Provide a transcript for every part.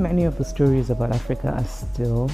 of the stories about Africa are still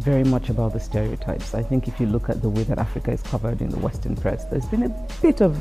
very much about the stereotypes. I think if you look at the way that Africa is covered in the Western press, there's been a bit of,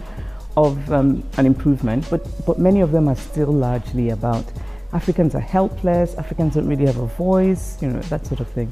of um, an improvement, but, but many of them are still largely about Africans are helpless, Africans don't really have a voice, you know, that sort of thing.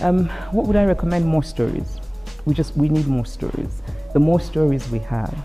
Um, what would I recommend? More stories. We just, we need more stories. The more stories we have,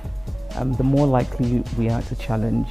um, the more likely we are to challenge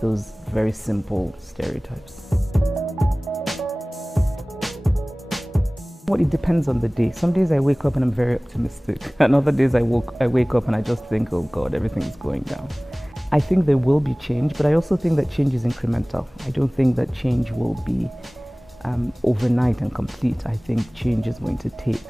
those very simple stereotypes. Well, it depends on the day. Some days I wake up and I'm very optimistic, and other days I, woke, I wake up and I just think, oh God, everything is going down. I think there will be change, but I also think that change is incremental. I don't think that change will be um, overnight and complete. I think change is going to take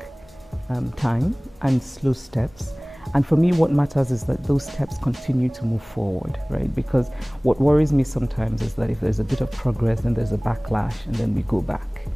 um, time and slow steps. And for me, what matters is that those steps continue to move forward, right? Because what worries me sometimes is that if there's a bit of progress, then there's a backlash, and then we go back.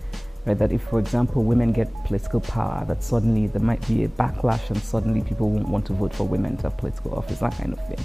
Right? That if, for example, women get political power, that suddenly there might be a backlash and suddenly people won't want to vote for women to have political office, that kind of thing.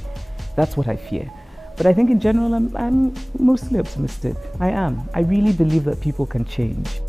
That's what I fear. But I think in general, I'm, I'm mostly optimistic. I am. I really believe that people can change.